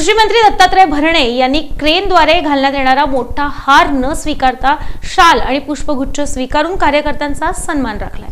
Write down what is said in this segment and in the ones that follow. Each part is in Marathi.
कृषी मंत्री दत्तात्रय भरणे यांनी क्रेनद्वारे घालण्यात येणारा मोठा हार न स्वीकारता शाल आणि पुष्पगुच्छ स्वीकारून कार्यकर्त्यांचा सन्मान राखलाय.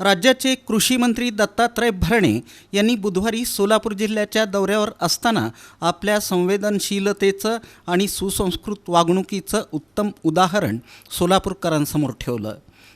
राज्याचे कृषी मंत्री दत्तात्रय भरणे यांनी बुधवारी सोलापूर जिल्ह्याच्या दौऱ्यावर असताना आपल्या संवेदनशीलतेचं आणि सुसंस्कृत वागणुकीचं उत्तम उदाहरण सोलापूरकरांसमोर ठेवलं.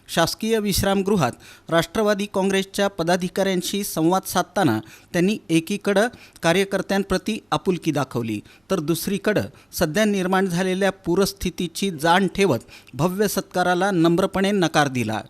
शासकीय विश्रामगृहात राष्ट्रवादी काँग्रेसच्या पदाधिकाऱ्यांशी संवाद साधताना त्यांनी एकीकडं कार्यकर्त्यांप्रती आपुलकी दाखवली तर दुसरीकडं सध्या निर्माण झालेल्या पूरस्थितीची जाण ठेवत भव्य सत्काराला नम्रपणे नकार दिला.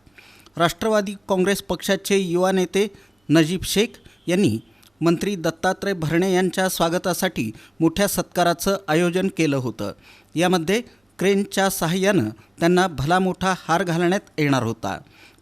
राष्ट्रवादी काँग्रेस पक्षाचे युवा नेते नजीब शेख यांनी मंत्री दत्तात्रय भरणे यांच्या स्वागतासाठी मोठ्या सत्काराचं आयोजन केलं होतं. यामध्ये क्रेनच्या सहाय्यानं त्यांना भला मोठा हार घालण्यात येणार होता.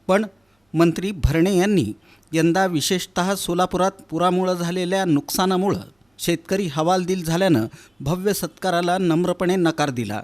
पण मंत्री भरणे यांनी यंदा विशेषतः सोलापुरात पुरामुळं झालेल्या नुकसानामुळं शेतकरी हवालदिल झाल्यानं भव्य सत्काराला नम्रपणे नकार दिला.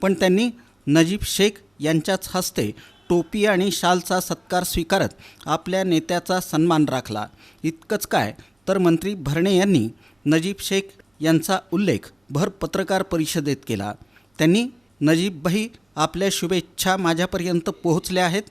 पण त्यांनी नजीब शेख यांच्याच हस्ते टोपी आणि शालचा सत्कार स्वीकारत आपल्या नेत्याचा सन्मान राखला. इतकंच काय तर मंत्री भरणे यांनी नजीब शेख यांचा उल्लेख भर पत्रकार परिषदेत केला. त्यांनी नजीबभाई आपल्या शुभेच्छा माझ्यापर्यंत पोहोचल्या आहेत.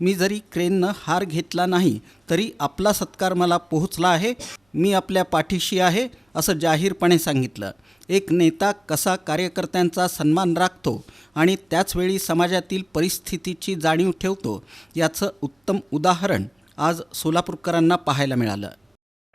मी जरी क्रेननं हार घेतला नाही तरी आपला सत्कार मला पोहोचला आहे. मी आपल्या पाठीशी आहे असं जाहीरपणे सांगितलं. एक नेता कसा कार्यकर्त्यांचा सन्मान राखतो आणि त्याचवेळी समाजातील परिस्थितीची जाणीव ठेवतो याचं उत्तम उदाहरण आज सोलापूरकरांना पाहायला मिळालं.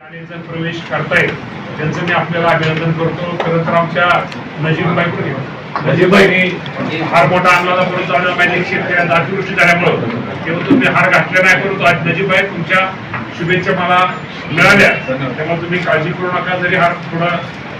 प्रवेश करतायत त्यांचं मी आपल्याला अभिनंदन करतो. खरं तर आमच्या म्हणजे नजीबबाई हार मोठा आणला पुढे जाणं आम्हाला माहिती शेतकऱ्यांचा अतिवृष्टी झाल्यामुळं. तेव्हा तुम्ही हार घातले नाही परंतु आज नजीबाई तुमच्या शुभेच्छा मला मिळाल्या. त्यामुळे तुम्ही काळजी करू नका जरी हार थोडा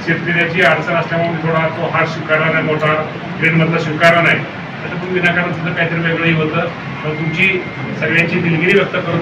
शेतकऱ्याची अडचण असल्यामुळे थोडा तो हार स्वीकारला नाही मोठा ट्रेनमधला स्वीकारला नाही. तर तुम्ही विनाकारण सुद्धा काहीतरी वेगळंही होतं. पण तुमची सगळ्यांची दिलगिरी व्यक्त करतो.